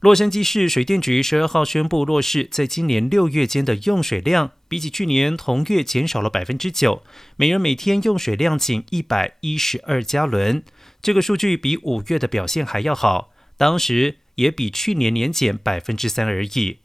洛杉矶市水电局十二号宣布，洛市在今年六月间的用水量比起去年同月减少了百分之九，每人每天用水量仅一百一十二加仑。这个数据比五月的表现还要好，当时也比去年年减百分之三而已。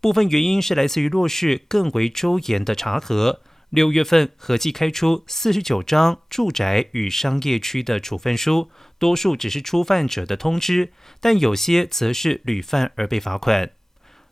部分原因是来自于洛市更为周延的查核。六月份合计开出四十九张住宅与商业区的处分书，多数只是初犯者的通知，但有些则是屡犯而被罚款。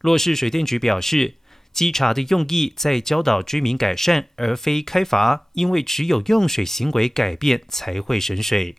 洛市水电局表示，稽查的用意在教导居民改善，而非开罚，因为只有用水行为改变才会省水。